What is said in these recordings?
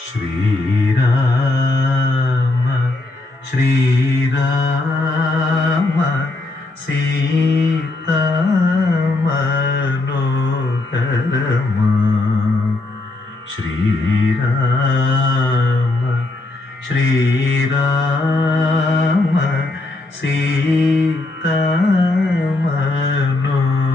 श्रीराम श्रीराम सीता मो श्री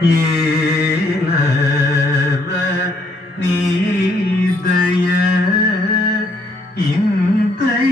ஏலவ நீதய இந்தை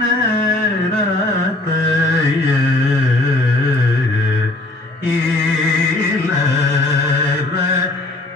நராதய ஏலவ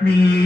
நீ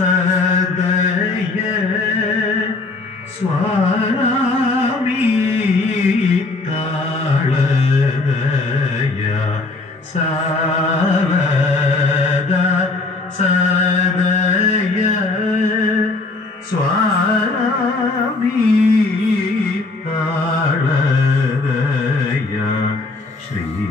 Sa-da-ya, swarami thalaya.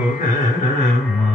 సీతామనోహరమా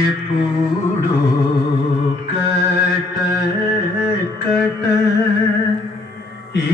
ఎప్పుడు కట కట ఈ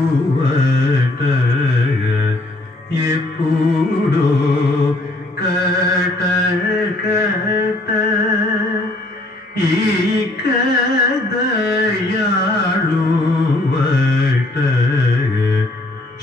కదయాడువట ఎప్పుడు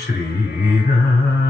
Shri Ram.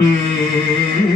ഏ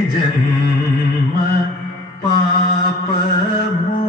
ജന്മ പാപമോ?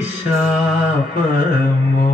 ശാപമോ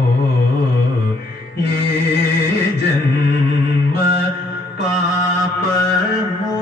ഏ ജന്മ പാപമോ?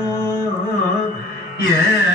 ഏ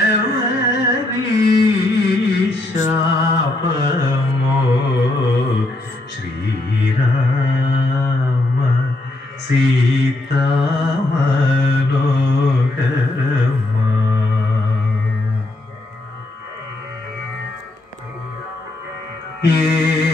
Mm-hmm.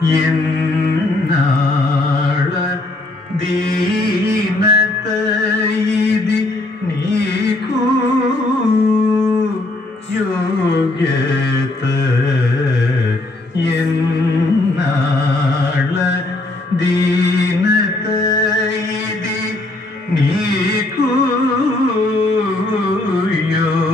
Yeah.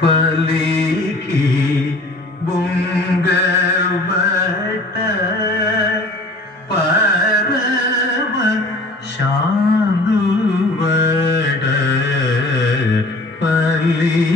പലികി ബുങ്കവട്ട പരമ ശാന്തുവട പലി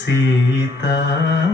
सीता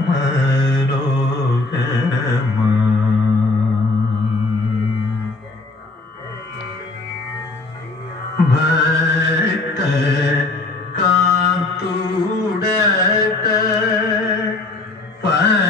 मनोगमा भक्त कांतुड़त पर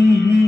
me.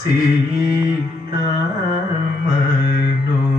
Sita Manorama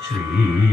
Shri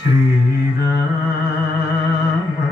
Sri Rama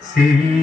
Sri